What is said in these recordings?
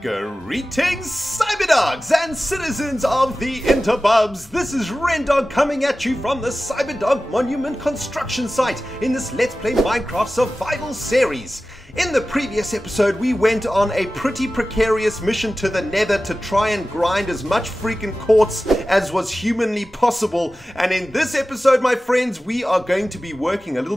Greetings, Cyberdogs and citizens of the Interbubs! This is Rendog coming at you from the Cyberdog Monument construction site in this Let's Play Minecraft Survival series. In the previous episode, we went on a pretty precarious mission to the nether to try and grind as much freaking quartz as was humanly possible. And in this episode, my friends, we are going to be working a little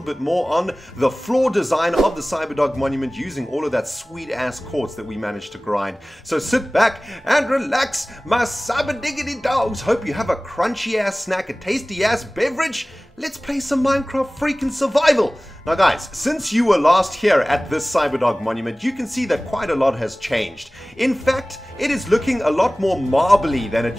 bit more on the floor design of the Cyberdog Monument using all of that sweet ass quartz that we managed to grind. So sit back and relax, my Cyberdiggity dogs. Hope you have a crunchy ass snack, a tasty ass beverage. Let's play some Minecraft freaking survival. Now guys, since you were last here at this Cyberdog monument, you can see that quite a lot has changed. In fact, it is looking a lot more marbly than it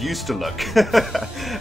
used to look.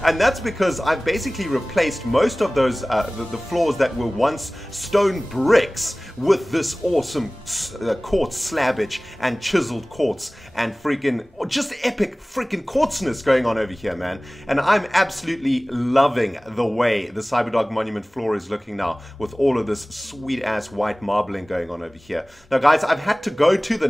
and that's because I've basically replaced most of those, uh, the, the, floors that were once stone bricks with this awesome uh, quartz slabbage and chiseled quartz and freaking, just epic freaking quartzness going on over here, man. And I'm absolutely loving the way the Cyberdog monument floor is looking now with all of this sweet ass white marbling going on over here. Now guys, I've had to go to the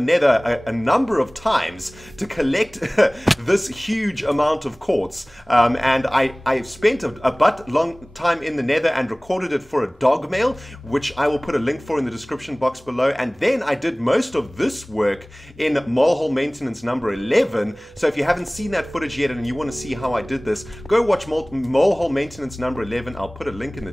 nether a, a number of times to collect this huge amount of quartz. Um, and I, I spent a, a but long time in the nether and recorded it for a dog mail, which I will put a link for in the description box below. And then I did most of this work in molehole maintenance number 11. So if you haven't seen that footage yet and you want to see how I did this, go watch molehole maintenance number 11. I'll put a link in the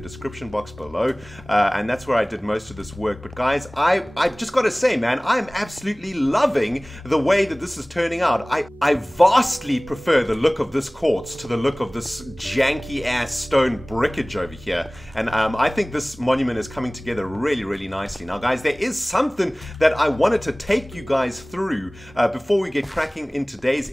description box below. Uh, and that's that's where I did most of this work. But guys, I, I've just got to say, man, I'm absolutely loving the way that this is turning out. I, I vastly prefer the look of this quartz to the look of this janky ass stone brickage over here. And um, I think this monument is coming together really, really nicely. Now guys, there is something that I wanted to take you guys through uh, before we get cracking in today's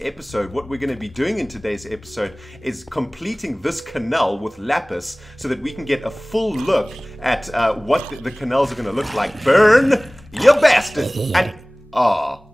episode. What we're going to be doing in today's episode is completing this canal with lapis so that we can get a full look at uh, what what the, the canals are going to look like. Burn, you bastard! And, ah,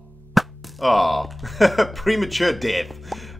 ah, premature death.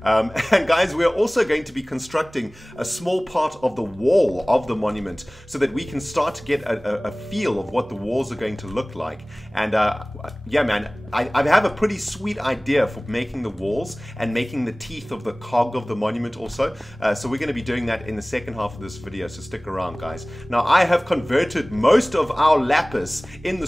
Um, and guys, we're also going to be constructing a small part of the wall of the monument so that we can start to get a, a, a feel of what the walls are going to look like. And uh, yeah, man, I, I, have a pretty sweet idea for making the walls and making the teeth of the cog of the monument also. Uh, so we're going to be doing that in the second half of this video, so stick around, guys. Now, I have converted most of our lapis in the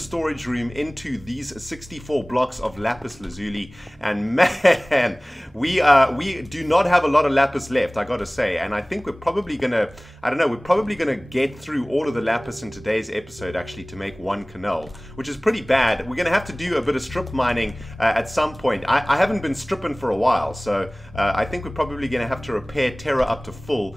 storage room into these 64 blocks of lapis lazuli. And man, we, uh, we do not have a lot of lapis left, I gotta say. And I think we're probably gonna, I don't know, we're probably gonna get through all of the lapis in today's episode actually to make one canal, which is pretty bad. We're gonna have to do a bit of strip mining uh, at some point. I, I, haven't been stripping for a while, so uh, I think we're probably gonna have to repair Terra up to full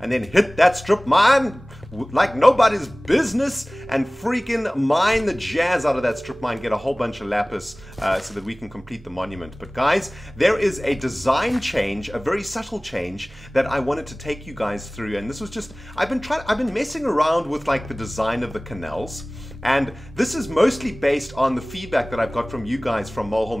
and then hit that strip mine like nobody's business and freaking mine the jazz out of that strip mine, get a whole bunch of lapis uh, so that we can complete the monument. But guys, there is a design change, a very subtle change that I wanted to take you guys through. And this was just, I've been trying, I've been messing around with like the design of the canals. And this is mostly based on the feedback that I've got from you guys from Molehole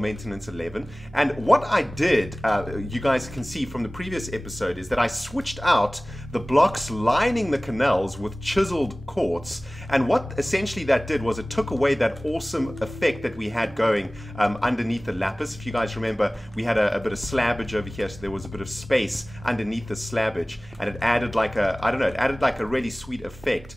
Maintenance 11. And what I did, uh, you guys can see from the previous episode, is that I switched out the blocks lining the canals with chiseled quartz. And what essentially that did was it took away that awesome effect that we had going um, underneath the lapis. If you guys remember, we had a, a, bit of slabbage over here, so there was a bit of space underneath the slabbage. And it added like a, I don't know, it added like a really sweet effect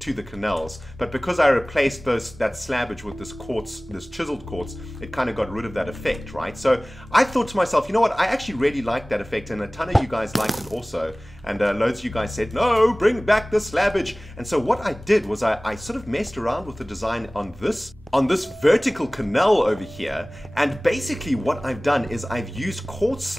to the canals. But because I replaced those that slabbage with this quartz, this chiseled quartz, it kind of got rid of that effect, right? So I thought to myself, you know what, I actually really liked that effect, and a ton of you guys liked it also. And uh, loads of you guys said, no, bring back the slabbage. And so what I did was I, I sort of messed around with the design on this on this vertical canal over here. And basically what I've done is I've used quartz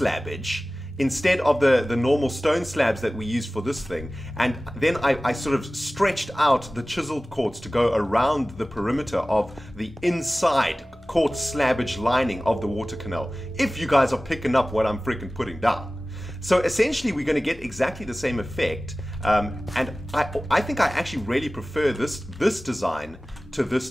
slabbage instead of the, the normal stone slabs that we use for this thing. And then I, I, sort of stretched out the chiseled quartz to go around the perimeter of the inside quartz slabbage lining of the water canal. If you guys are picking up what I'm freaking putting down. So essentially we're going to get exactly the same effect. Um, and I, I think I actually really prefer this, this design to this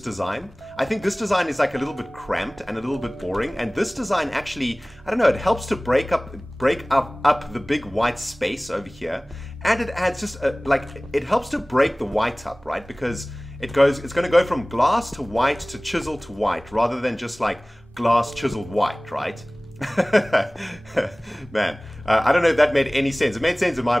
design. I think this design is like a little bit cramped and a little bit boring, and this design actually, I don't know, it helps to break up break up up the big white space over here, and it adds just a, like it helps to break the white up, right? Because it goes, it's going to go from glass to white to chisel to white, rather than just like glass chiseled white, right? Man, uh, I don't know if that made any sense. It made sense in my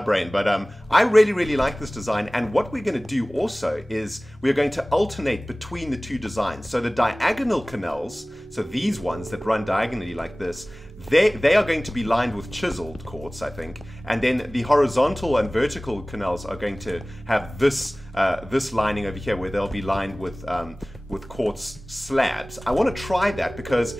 brain, but um, I really, really like this design. And what we're going to do also is we're going to alternate between the two designs. So the diagonal canals, so these ones that run diagonally like this, they, they are going to be lined with chiseled quartz, I think. And then the horizontal and vertical canals are going to have this uh, this lining over here where they'll be lined with um, with quartz slabs. I want to try that because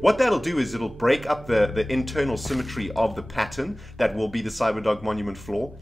what that'll do is it'll break up the, the internal symmetry of the pattern that will be the Cyberdog Monument floor.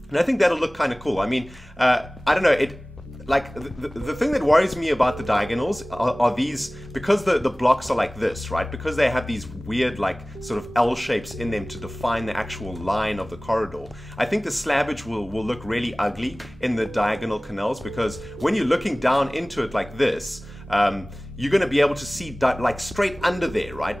And I think that'll look kind of cool. I mean, uh, I don't know, it like the, the thing that worries me about the diagonals are, are, these because the the blocks are like this right because they have these weird like sort of L shapes in them to define the actual line of the corridor I think the slabbage will will look really ugly in the diagonal canals because when you're looking down into it like this um, you're going to be able to see like straight under there, right?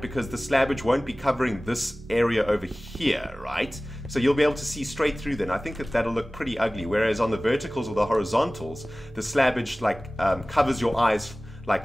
Because the slabbage won't be covering this area over here, right? So you'll be able to see straight through then. I think that that'll look pretty ugly. Whereas on the verticals or the horizontals, the slabbage like um, covers your eyes like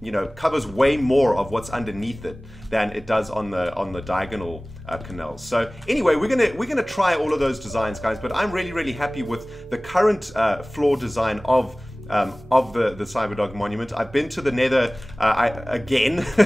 you know covers way more of what's underneath it than it does on the on the diagonal uh, canals. So anyway, we're gonna we're gonna try all of those designs, guys. But I'm really really happy with the current uh, floor design of um, of the, the Cyberdog Monument. I've been to the Nether uh, I, again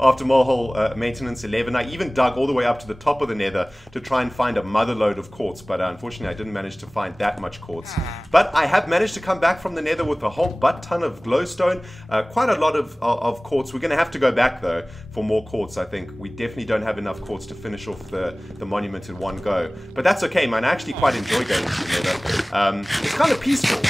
after Molehole uh, Maintenance 11. I even dug all the way up to the top of the Nether to try and find a mother load of quartz, but uh, unfortunately I didn't manage to find that much quartz. But I have managed to come back from the Nether with a whole butt ton of glowstone, uh, quite a lot of, of quartz. We're going to have to go back though for more quartz, I think. We definitely don't have enough quartz to finish off the, the monument in one go. But that's okay, man. I actually quite enjoy going to the Nether. Um, it's kind of peaceful,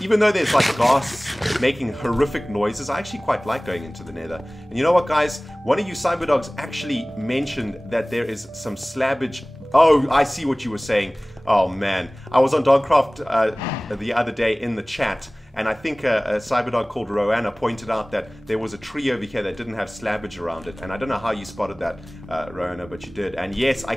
even though there's like ghasts making horrific noises. I actually quite like going into the nether. And you know what, guys? One of you cyberdogs actually mentioned that there is some slabbage. Oh, I see what you were saying. Oh, man. I was on Dogcraft uh, the other day in the chat, and I think a, a cyberdog called Roanna pointed out that there was a tree over here that didn't have slabbage around it. And I don't know how you spotted that, uh, Roanna, but you did. And yes, I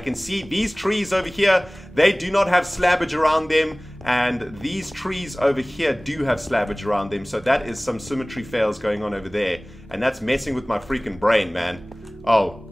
can see these trees over here. They do not have slabbage around them. And these trees over here do have slabbage around them. So that is some symmetry fails going on over there. And that's messing with my freaking brain, man. Oh,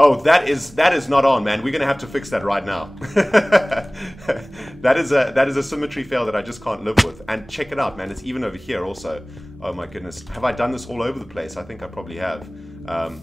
Oh, that is that is not on, man. We're gonna have to fix that right now. that is a that is a symmetry fail that I just can't live with. And check it out, man. It's even over here also. Oh my goodness. Have I done this all over the place? I think I probably have. Um,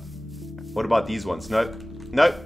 what about these ones? No, no.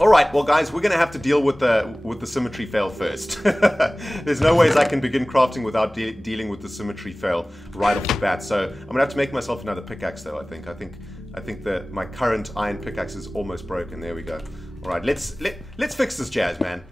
All right, well, guys, we're gonna have to deal with the with the symmetry fail first. There's no ways I can begin crafting without de dealing with the symmetry fail right off the bat. So I'm gonna have to make myself another pickaxe, though. I think. I think I think that my current iron pickaxe is almost broken. There we go. All right, let's let, let's fix this jazz, man.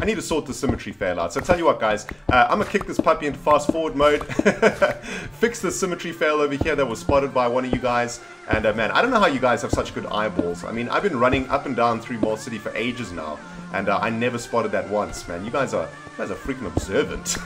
I need to sort the symmetry fail out. So tell you what, guys, uh, I'm gonna kick this puppy into fast forward mode, fix the symmetry fail over here that was spotted by one of you guys. And uh, man, I don't know how you guys have such good eyeballs. I mean, I've been running up and down through Mole City for ages now, and uh, I never spotted that once, man. You guys are you guys are freaking observant.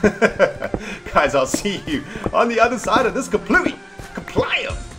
guys, I'll see you on the other side of this kaplooey. Kaplaya!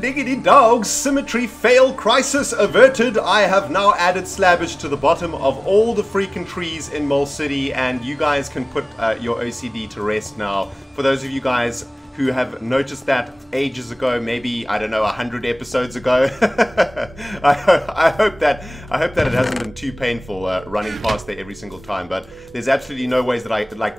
Diggity Dogs, symmetry fail crisis averted. I have now added slabbage to the bottom of all the freaking trees in Mole City, and you guys can put uh, your OCD to rest now. For those of you guys who have noticed that ages ago, maybe I don't know, hundred episodes ago. I, ho- I, hope that I hope that it hasn't been too painful uh, running past there every single time. But there's absolutely no ways that I like.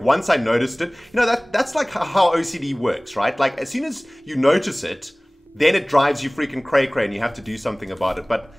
Once I noticed it, you know that that's like how OCD works, right? Like as soon as you notice it, then it drives you freaking cray cray, and you have to do something about it. But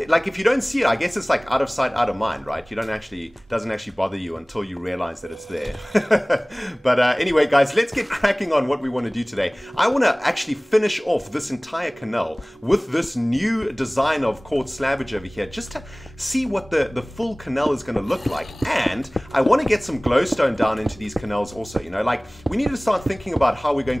like if you don't see it, I guess it's like out of sight, out of mind, right? You don't actually doesn't actually bother you until you realize that it's there. but uh, anyway, guys, let's get cracking on what we want to do today. I want to actually finish off this entire canal with this new design of quartz slabbage over here, just to see what the the full canal is going to look like. And I want to get some glowstone down into these canals also. You know, like we need to start thinking about how we're going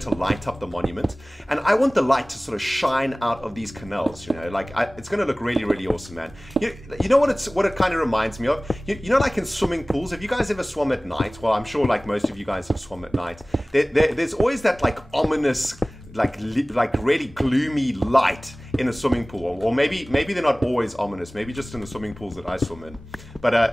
to light up the monument, and I want the light to sort of shine out of these canals. You know, like I, it's going to look really really, awesome, man. You, you know what it's what it kind of reminds me of? You, you, know, like in swimming pools, have you guys ever swum at night? Well, I'm sure like most of you guys have swum at night. There, there, there's always that like ominous, like like really gloomy light in a swimming pool, or maybe maybe they're not always ominous. Maybe just in the swimming pools that I swim in. But uh,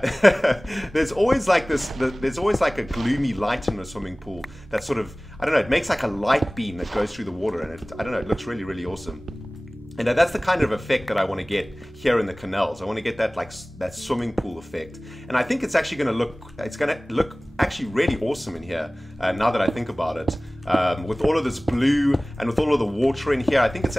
there's always like this. The, there's always like a gloomy light in a swimming pool that sort of I don't know. It makes like a light beam that goes through the water, and it, I don't know. It looks really really awesome. And that's the kind of effect that I want to get here in the canals. I want to get that like that swimming pool effect. And I think it's actually going to look, it's going to look actually really awesome in here. Uh, now that I think about it, um, with all of this blue and with all of the water in here, I think it's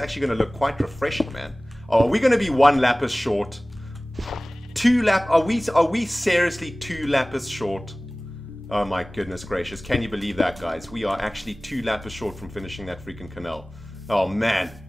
actually going to look quite refreshing, man. Oh, are we going to be one lapis short? Two lap? Are we? Are we seriously two lapis short? Oh my goodness gracious! Can you believe that, guys? We are actually two lapis short from finishing that freaking canal. Oh man.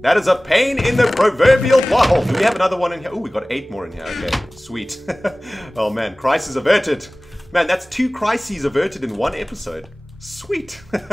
That is a pain in the proverbial bottle. Do we have another one in here? Oh, we got eight more in here. Okay, sweet. oh man, crisis averted. Man, that's two crises averted in one episode. Sweet.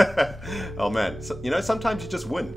oh man, so, you know, sometimes you just win.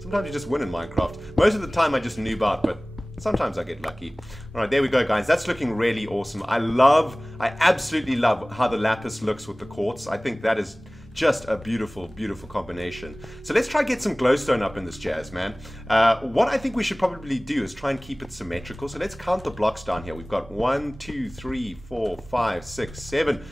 Sometimes you just win in Minecraft. Most of the time I just noob out, but sometimes I get lucky. All right, there we go, guys. That's looking really awesome. I love, I absolutely love how the lapis looks with the quartz. I think that is just a beautiful, beautiful combination. So let's try get some glowstone up in this jazz, man. Uh, what I think we should probably do is try and keep it symmetrical. So let's count the blocks down here. We've got 1, 2, 3, 4, 5, 6, 7,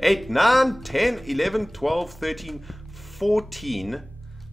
8, 9, 10, 11, 12, 13, 14.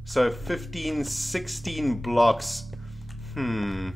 So 15, 16 blocks. Hmm.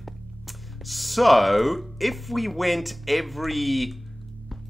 So if we went every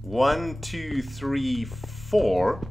one, two, three, four,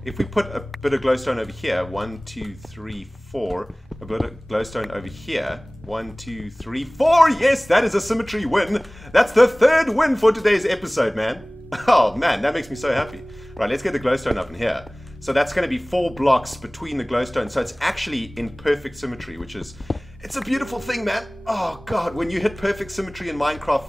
if we put a bit of glowstone over here, one, two, three, four, a bit of glowstone over here, one, two, three, four, yes, that is a symmetry win. That's the third win for today's episode, man. Oh man, that makes me so happy. Right, let's get the glowstone up in here. So that's going to be four blocks between the glowstone. So it's actually in perfect symmetry, which is, it's a beautiful thing, man. Oh God, when you hit perfect symmetry in Minecraft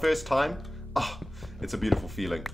first time, oh, it's a beautiful feeling.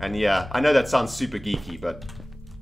And yeah, I know that sounds super geeky, but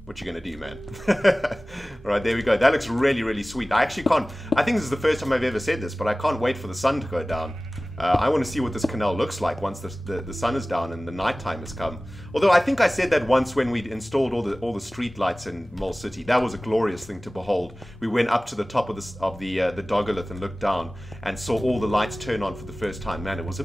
what you gonna do, man? right, there we go. That looks really, really sweet. I actually can't, I think this is the first time I've ever said this, but I can't wait for the sun to go down. Uh, I want to see what this canal looks like once the, the, the, sun is down and the nighttime has come. Although I think I said that once when we installed all the all the street lights in Mole City. That was a glorious thing to behold. We went up to the top of, this, of the uh, the Dogolith and looked down and saw all the lights turn on for the first time. Man, it was a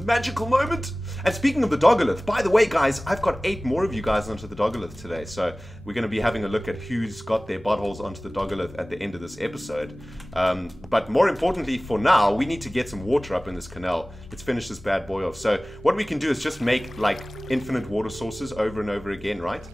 magical moment. And speaking of the Dogolith, by the way, guys, I've got eight more of you guys onto the Dogolith today. So we're going to be having a look at who's got their buttholes onto the Dogolith at the end of this episode. Um, but more importantly, for now, we need to get some water up in this canal let's finish this bad boy off. So what we can do is just make like infinite water sources over and over again, right?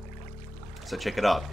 So check it out.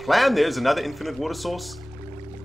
Plan, there's another infinite water source.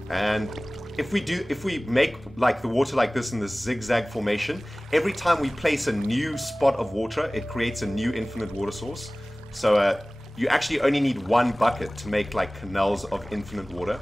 And if we do, if we make like the water like this in this zigzag formation, every time we place a new spot of water, it creates a new infinite water source. So uh, you actually only need one bucket to make like canals of infinite water,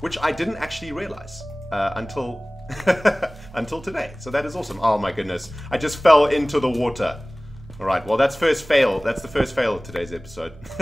which I didn't actually realize uh, until Until today. So that is awesome. Oh my goodness. I just fell into the water. Alright, well that's first fail. That's the first fail of today's episode.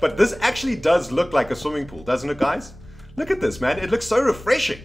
but this actually does look like a swimming pool, doesn't it guys? Look at this, man. It looks so refreshing.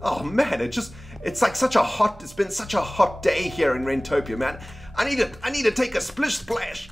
Oh man, it just, it's like such a hot, it's been such a hot day here in Rentopia, man. I need to, I need to take a splish splash.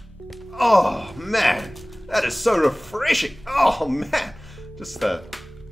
Oh man, that is so refreshing. Oh man, just uh,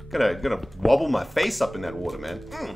Gonna, gonna wobble my face up in that water, man. Mm.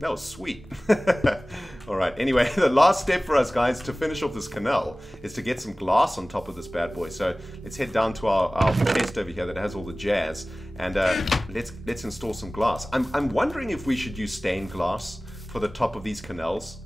That was sweet. Alright, anyway, the last step for us, guys, to finish off this canal is to get some glass on top of this bad boy. So let's head down to our, our test over here that has all the jazz, and uh, let's let's install some glass. I'm, I'm wondering if we should use stained glass for the top of these canals.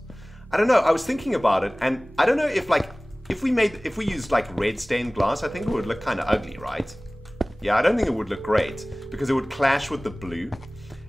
I don't know, I was thinking about it, and I don't know if, like, if we made, if we used, like, red stained glass, I think it would look kind of ugly, right? Yeah, I don't think it would look great, because it would clash with the blue.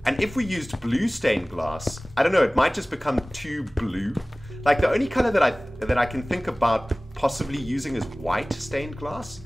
And if we used blue stained glass, I don't know, it might just become too blue. Like the only color that I that I can think about possibly using is white stained glass.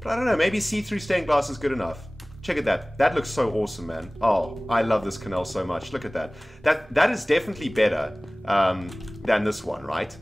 But I don't know, maybe see-through stained glass is good enough. Check at that. That looks so awesome, man. Oh, I love this canal so much. Look at that. That that is definitely better um, than this one, right?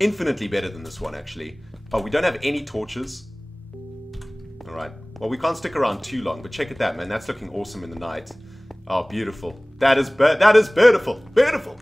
Infinitely better than this one, actually. Oh, we don't have any torches. All right. Well, we can't stick around too long, but check it that, man. That's looking awesome in the night. Oh, beautiful. That is that is beautiful. Beautiful.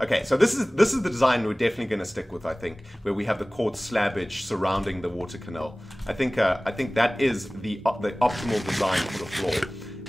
Okay, so this is this is the design we're definitely going to stick with, I think, where we have the quartz slabbage surrounding the water canal. I think uh, I think that is the uh, the optimal design for the floor.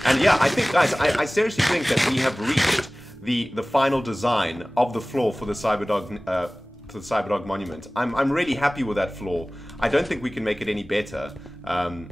And yeah, I think, guys, I, I seriously think that we have reached the the final design of the floor for the Cyberdog uh, for the Cyberdog monument. I'm I'm really happy with that floor. I don't think we can make it any better. Um,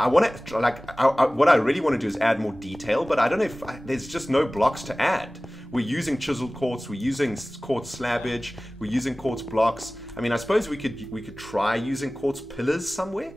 I want to, like, I, I, what I really want to do is add more detail, but I don't know if I, there's just no blocks to add. We're using chiseled quartz, we're using quartz slabbage, we're using quartz blocks. I mean, I suppose we could we could try using quartz pillars somewhere.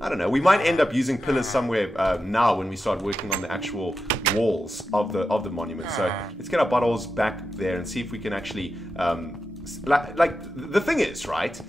I don't know. We might end up using pillars somewhere uh, now when we start working on the actual walls of the of the monument. So let's get our bottles back there and see if we can actually, um, like, like the thing is, right?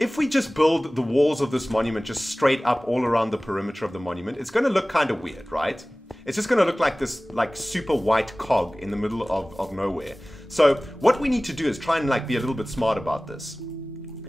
If we just build the walls of this monument just straight up all around the perimeter of the monument, it's going to look kind of weird, right? It's just going to look like this like super white cog in the middle of, of nowhere. So what we need to do is try and like be a little bit smart about this.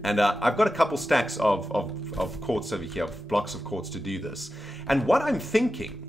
And uh, I've got a couple stacks of, of, of quartz over here, of blocks of quartz to do this. And what I'm thinking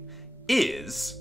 is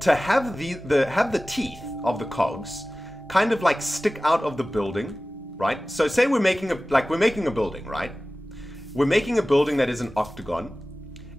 to have the, the have the teeth of the cogs kind of like stick out of the building right? So say we're making a like we're making a building, right? We're making a building that is an octagon,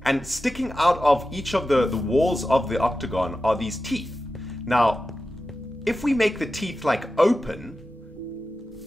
and sticking out of each of the, the walls of the octagon are these teeth. Now, if we make the teeth like open,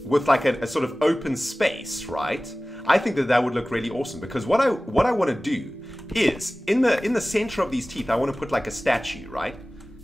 with like a, a sort of open space, right? I think that that would look really awesome because what I what I want to do is in the in the center of these teeth I want to put like a statue, right?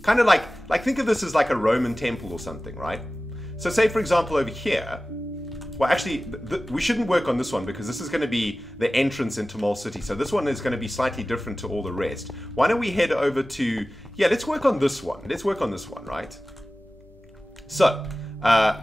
Kind of like like think of this as like a Roman temple or something, right? So say for example over here, well, actually, we shouldn't work on this one because this is going to be the entrance into Mole City. So this one is going to be slightly different to all the rest. Why don't we head over to... Yeah, let's work on this one. Let's work on this one, right? So, uh,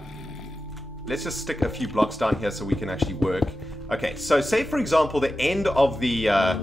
let's just stick a few blocks down here so we can actually work. Okay, so say, for example, the end of the... Uh,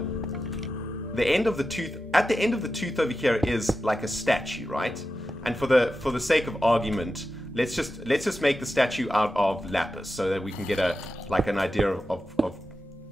the end of the tooth... At the end of the tooth over here is like a statue, right? And for the for the sake of argument let's just let's just make the statue out of lapis so that we can get a like an idea of, of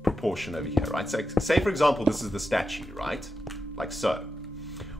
proportion over here, right? So say for example this is the statue, right? Like so.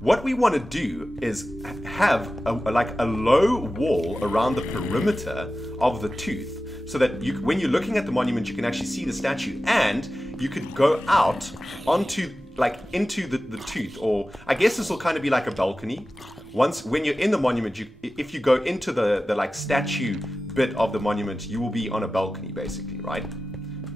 What we want to do is have a, like a low wall around the perimeter of the tooth so that you, when you're looking at the monument, you can actually see the statue and you could go out onto like into the, the tooth or I guess this will kind of be like a balcony once when you're in the monument, you if you go into the the like statue bit of the monument, you will be on a balcony basically, right?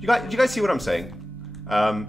You guys, you guys see what I'm saying? Um,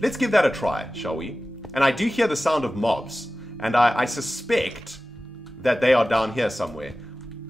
let's give that a try, shall we? And I do hear the sound of mobs, and I, I suspect that they are down here somewhere.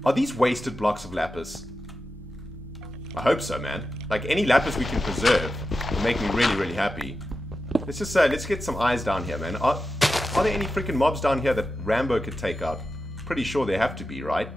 Are these wasted blocks of lapis? I hope so, man. Like any lapis we can preserve will make me really, really happy. Let's just say, uh, let's get some eyes down here, man. Are, are there any freaking mobs down here that Rambo could take out? Pretty sure there have to be, right?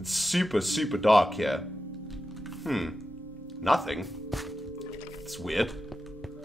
It's super, super dark here. Hmm. Nothing. It's weird.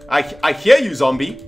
I, I hear you, zombie.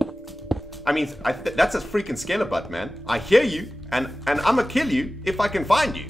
I mean, I th that's a freaking skeleton, man. I hear you, and, and I'ma kill you if I can find you.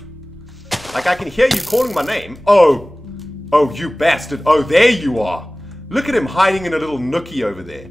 Like, I can hear you calling my name. Oh. Oh, you bastard. Oh, there you are. Look at him hiding in a little nookie over there.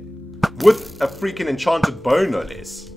With a freaking enchanted bow, no less.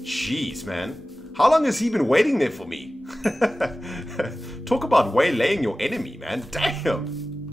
Jeez, man. How long has he been waiting there for me? Talk about waylaying your enemy, man. Damn.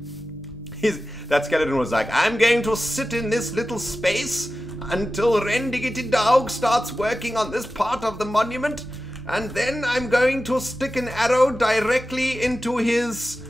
His, that skeleton was like, I'm going to sit in this little space until Rendiggity Dog starts working on this part of the monument. And then I'm going to stick an arrow directly into his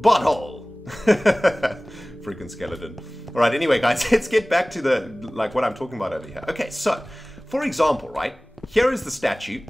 butthole. Freaking skeleton. All right, anyway, guys, let's get back to the, like, what I'm talking about over here. Okay, so, for example, right, here is the statue,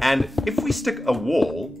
and if we stick a wall,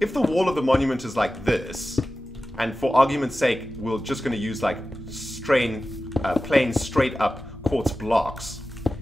if the wall of the monument is like this, and for argument's sake, we're just going to use, like, strain, uh, plain straight up quartz blocks,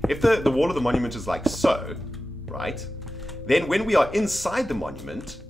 if the, the wall of the monument is like so, right, then when we are inside the monument,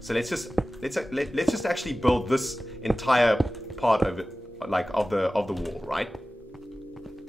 so let's just let's let, let's just actually build this entire part of it like of the of the wall, right?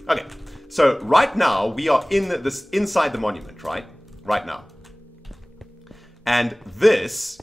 Okay. So right now we are in this inside the monument, right? Right now. And this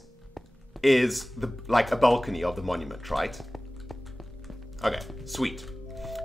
is the like a balcony of the monument, right? Okay, sweet.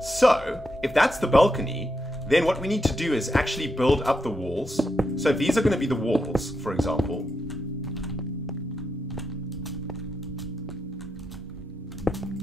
So, if that's the balcony, then what we need to do is actually build up the walls. So these are going to be the walls, for example.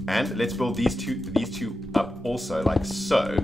And let's build these two these two up also like so.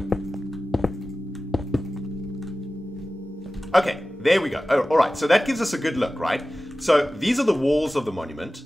Okay, there we go. Oh, all right, so that gives us a good look, right? So these are the walls of the monument.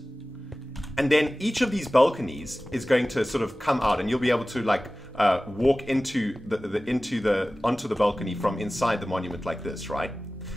And then each of these balconies is going to sort of come out and you'll be able to like uh, walk into the, the, into the onto the balcony from inside the monument like this, right?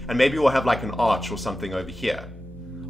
And maybe we'll have like an arch or something over here.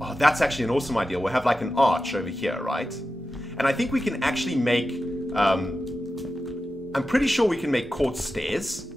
Oh, that's actually an awesome idea. We'll have like an arch over here, right? And I think we can actually make, um, I'm pretty sure we can make quartz stairs.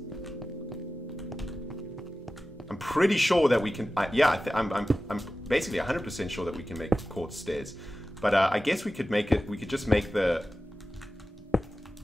I'm pretty sure that we can, yeah, I'm, I'm, I'm basically 100% sure that we can make quartz stairs. But uh, I guess we could make it, we could just make the,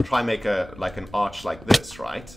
try make a, like an arch like this, right?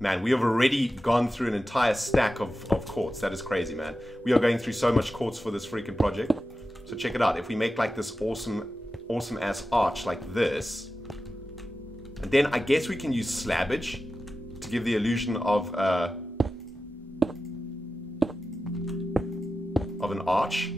Man, we have already gone through an entire stack of, of quartz. That is crazy, man. We are going through so much quartz for this freaking project. So check it out. If we make like this awesome, awesome ass arch like this, and then I guess we can use slabbage to give the illusion of, uh, of an arch.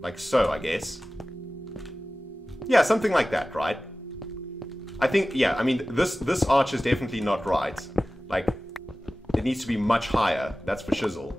Like so, I guess. Yeah, something like that, right? I think, yeah, I mean, this, this arch is definitely not right. Like, it needs to be much higher, that's for shizzle.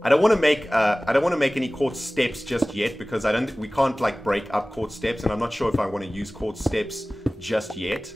I don't want to make uh, I don't want to make any quartz steps just yet because I don't we can't like break up quartz steps and I'm not sure if I want to use quartz steps just yet.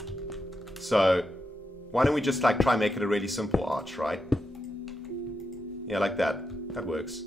So why don't we just like try make it a really simple arch, right? Yeah, like that. That works.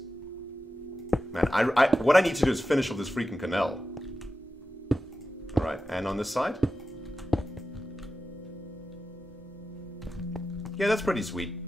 Man, I, I, what I need to do is finish off this freaking canal. Alright, and on this side? Yeah, that's pretty sweet.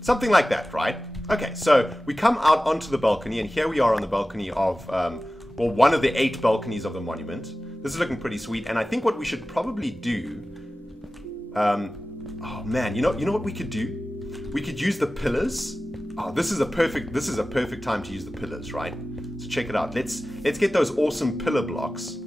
Something like that, right? Okay, so we come out onto the balcony, and here we are on the balcony of, um, well, one of the eight balconies of the monument. This is looking pretty sweet, and I think what we should probably do, um, oh man, you know, you know what we could do? We could use the pillars Oh, this is a perfect this is a perfect time to use the pillars, right? So check it out. Let's let's get those awesome pillar blocks.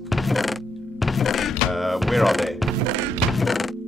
Uh, where are they?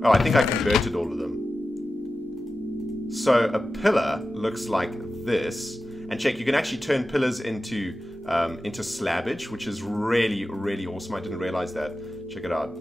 Oh, I think I converted all of them. So a pillar looks like this. And check, you can actually turn pillars into um, into slabbage, which is really, really awesome. I didn't realize that. Check it out.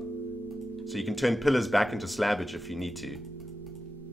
So you can turn pillars back into slabbage if you need to.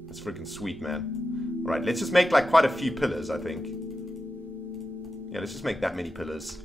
That's freaking sweet, man. All right, let's just make like quite a few pillars, I think. Yeah, let's just make that many pillars.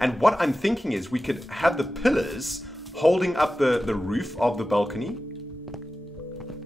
And what I'm thinking is we could have the pillars holding up the, the roof of the balcony.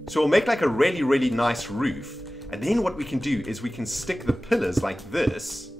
So we'll make like a really, really nice roof. And then what we can do is we can stick the pillars like this.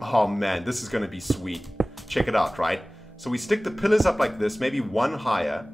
Oh man, this is going to be sweet. Check it out, right? So we stick the pillars up like this, maybe one higher.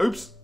Oops.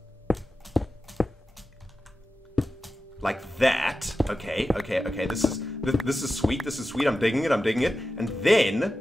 Like that. Okay, okay, okay. This is th this is sweet. This is sweet. I'm digging it. I'm digging it. And then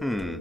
Hmm.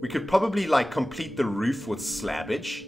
We could probably like complete the roof with slabbage.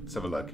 Let's have a look.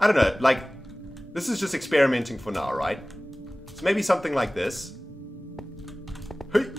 I don't know, like this is just experimenting for now, right? So maybe something like this. Hey.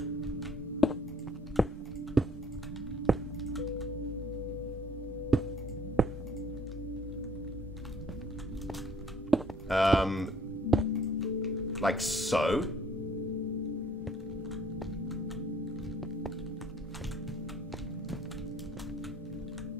Um, like so.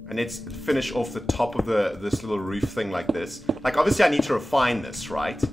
And let's finish off the top of the this little roof thing like this. Like obviously I need to refine this, right?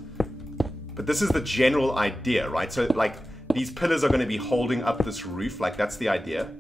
But this is the general idea, right? So like these pillars are going to be holding up this roof, like that's the idea.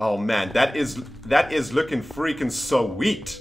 Oh man, that is that is looking freaking sweet.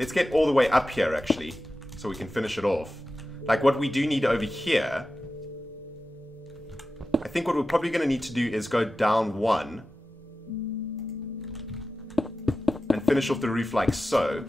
Let's get all the way up here, actually, so we can finish it off. Like, what we do need over here... I think what we're probably going to need to do is go down one. And finish off the roof like so.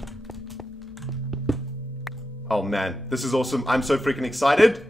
Oh, man. This is awesome. I'm so freaking excited.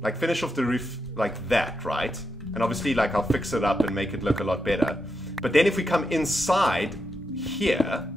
Like, finish off the roof like that, right? And obviously, like, I'll fix it up and make it look a lot better. But then if we come inside here.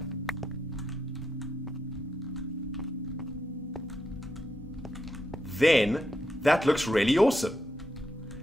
Then that looks really awesome.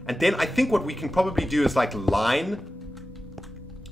And then I think what we can probably do is like line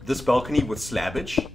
this balcony with slabbage.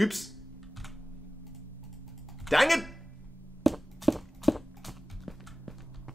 Oops. Dang it!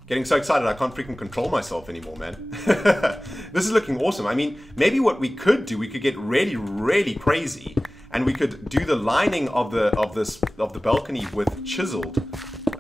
Getting so excited I can't freaking control myself anymore, man. this is looking awesome. I mean, maybe what we could do, we could get really, really crazy, and we could do the lining of the of this of the balcony with chiseled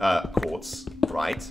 uh, quartz, right?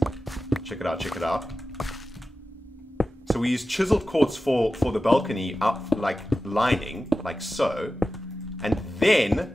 Check it out, check it out. So we use chiseled quartz for for the balcony up like lining, like so, and then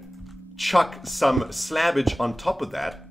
chuck some slabbage on top of that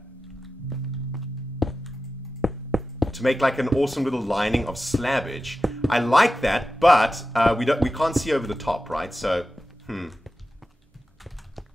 to make like an awesome little lining of slabbage. I like that, but uh, we don't we can't see over the top, right? So, hmm.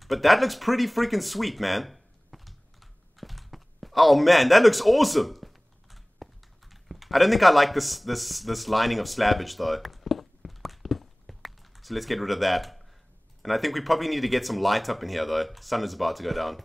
But that looks pretty freaking sweet, man. Oh man, that looks awesome. I don't think I like this this this lining of slabbage though. So let's get rid of that. And I think we probably need to get some light up in here though. Sun is about to go down.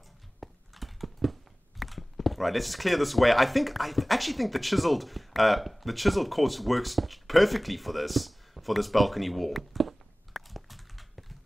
Right, let's just clear this away. I think I actually think the chiseled uh, the chiseled quartz works perfectly for this for this balcony wall.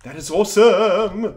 That is awesome.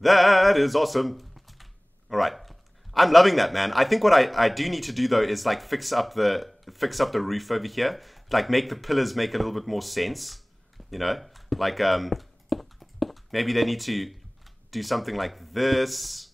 That is awesome. All right. I'm loving that, man. I think what I, I do need to do though is like fix up the fix up the roof over here. Like make the pillars make a little bit more sense. You know? Like um maybe they need to do something like this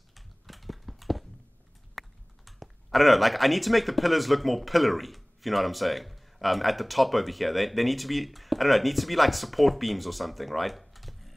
I don't know, like I need to make the pillars look more pillory, if you know what I'm saying. Um, at the top over here. They, they need to be, I don't know, it needs to be like support beams or something, right?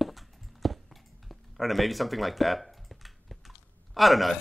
I don't know, maybe something like that. I don't know.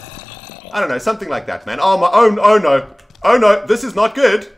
I don't know, something like that, man. Oh my, oh, oh no. Oh no, this is not good.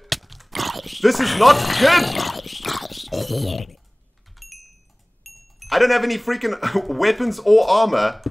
This is not good. I don't have any freaking weapons or armor.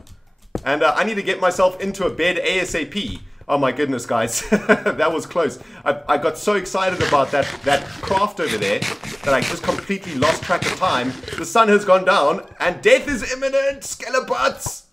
And uh, I need to get myself into a bed ASAP. Oh my goodness, guys. that was close. I, I, got so excited about that, that craft over there that I just completely lost track of time. The sun has gone down and death is imminent. Skelebutts.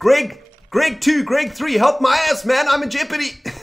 Greg, Greg 2, Greg 3, help my ass, man. I'm in jeopardy.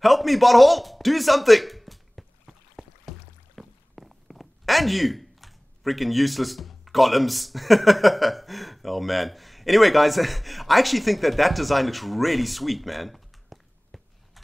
help me, butthole. Do something. And you. Freaking useless golems. oh, man. Anyway, guys, I actually think that that design looks really sweet, man.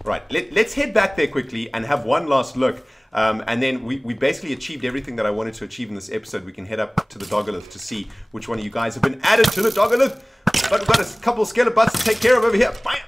Right, let, us head back there quickly and have one last look. Um, and then we, we basically achieved everything that I wanted to achieve in this episode. We can head up to the Dogolith to see which one of you guys have been added to the Dogolith. But we've got a couple of skelebutts to take care of over here. Bam!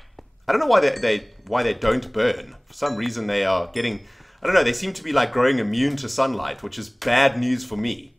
I don't know why they, they why they don't burn. For some reason they are getting... I don't know, they seem to be like growing immune to sunlight, which is bad news for me.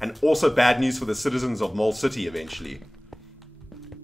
And also bad news for the citizens of Mole City eventually.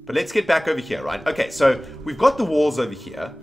But let's get back over here, right? Okay, so we've got the walls over here.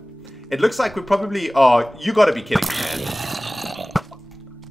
It looks like we're probably... Oh, you gotta be kidding man.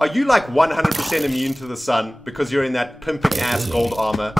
Are you like 100% immune to the sun because you're in that pimping ass gold armor?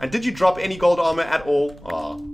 And did you drop any gold armor at all? Oh.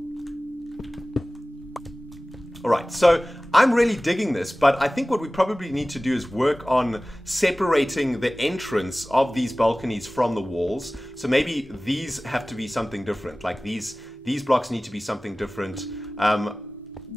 Alright, so I'm really digging this, but I think what we probably need to do is work on separating the entrance of these balconies from the walls. So maybe these have to be something different. Like these these blocks need to be something different. Um,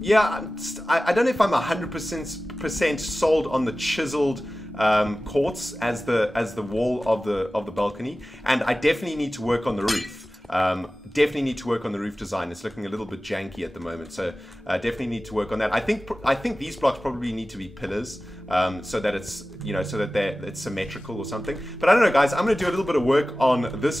yeah, I, I don't know if I'm 100% sold on the chiseled um, quartz as the as the wall of the of the balcony, and I definitely need to work on the roof. Um, definitely need to work on the roof design. It's looking a little bit janky at the moment, so uh, definitely need to work on that. I think I think these blocks probably need to be pillars um, so that it's you know so that it's symmetrical or something. But I don't know, guys. I'm gonna do a little bit of work on this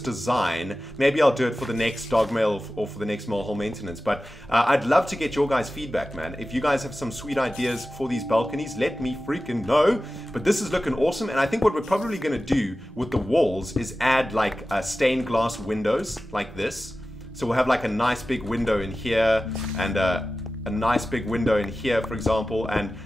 design. Maybe I'll do it for the next dog mail or for the next mole hole maintenance. But uh, I'd love to get your guys' feedback, man. If you guys have some sweet ideas for these balconies, let me freaking know. But this is looking awesome, and I think what we're probably gonna do with the walls is add like uh, stained glass windows like this. So we'll have like a nice big window in here and uh, a nice big window in here, for example, and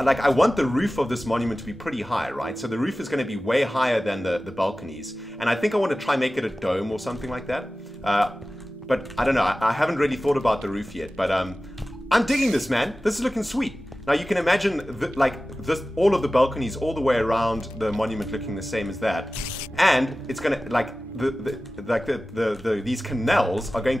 like I want the roof of this monument to be pretty high, right? So the roof is going to be way higher than the, the balconies. And I think I want to try make it a dome or something like that. Uh, but I don't know. I, I, haven't really thought about the roof yet. But um, I'm digging this, man. This is looking sweet. Now you can imagine the, like this, all of the balconies all the way around the monument looking the same as that, and it's gonna like the, the like the, the, the these canals are going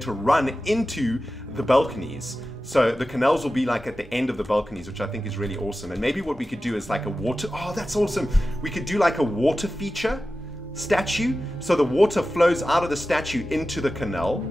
to run into the balconies. So the canals will be like at the end of the balconies, which I think is really awesome. And maybe what we could do is like a water. Oh, that's awesome. We could do like a water feature statue. So the water flows out of the statue into the canal.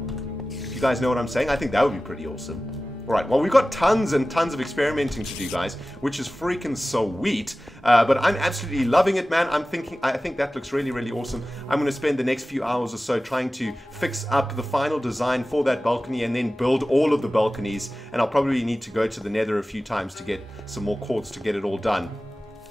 If you guys know what I'm saying, I think that would be pretty awesome. Alright, well we've got tons and tons of experimenting to do, guys, which is freaking sweet. Uh, but I'm absolutely loving it, man. I'm thinking, I think that looks really, really awesome. I'm going to spend the next few hours or so trying to fix up the final design for that balcony and then build all of the balconies. And I'll probably need to go to the nether a few times to get some more quartz to get it all done.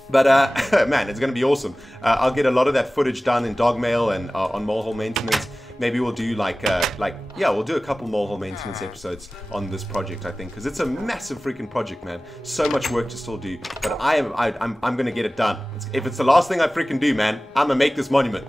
But uh, man, it's going to be awesome. Uh, I'll get a lot of that footage done in Dogmail and uh, on Molehole Maintenance. Maybe we'll do like, uh, like yeah, we'll do a couple more whole Maintenance episodes on this project, I think, because it's a massive freaking project, man. So much work to still do. But I am, I, I'm, I'm going to get it done. It's, if it's the last thing I freaking do, man, I'm to make this monument.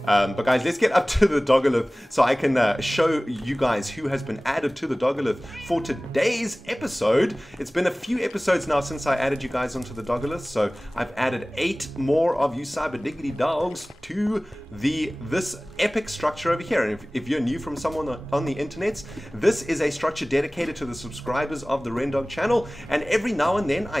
Um, but guys, let's get up to the Dogolith so I can uh, show you guys who has been added to the Dogolith for today's episode. It's been a few episodes now since I added you guys onto the Dogolith, so I've added eight more of you cyber diggity dogs to the this epic structure over here. And if, if you're new from someone on the internet, this is a structure dedicated to the subscribers of the Rendog channel. And every now and then I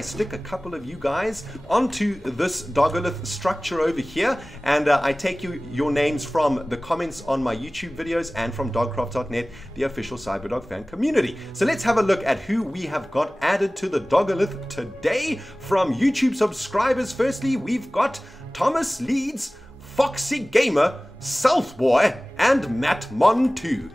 stick a couple of you guys onto this Dogolith structure over here, and uh, I take you your names from the comments on my YouTube videos and from dogcraft.net, the official Cyberdog fan community. So let's have a look at who we have got added to the Dogolith today from YouTube subscribers. Firstly, we've got Thomas Leeds, Foxy Gamer, Southboy, and Matt Mon2.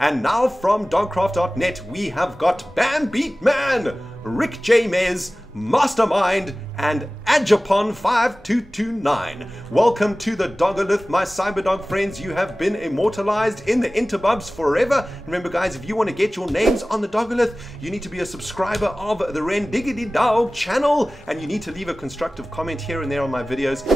And now from dogcraft.net, we have got Bam Beatman, Rick J. Mez, Mastermind, and Ajapon5229. Welcome to the Dogolith, my Cyberdog friends. You have been immortalized in the Interbubs forever. Remember, guys, if you want to get your names on the Dogolith, you need to be a subscriber of the Rendiggity Dog channel, and you need to leave a constructive comment here and there on my videos.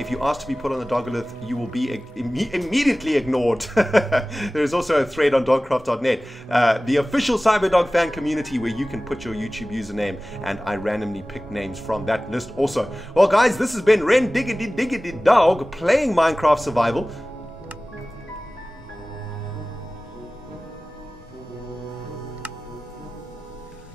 If you ask to be put on the Dogolith, you will be Im immediately ignored. there is also a thread on dogcraft.net, uh, the official Cyberdog fan community where you can put your YouTube username, and I randomly pick names from that list also. Well, guys, this has been Ren Diggity Diggity Dog playing Minecraft Survival.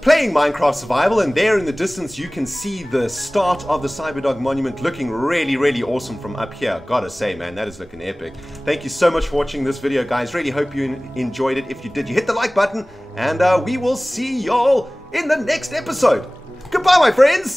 playing Minecraft Survival and there in the distance you can see the start of the Cyberdog Monument looking really really awesome from up here. Gotta say man that is looking epic. Thank you so much for watching this video guys. Really hope you enjoyed it. If you did you hit the like button and uh, we will see y'all in the next episode. Goodbye, my friends!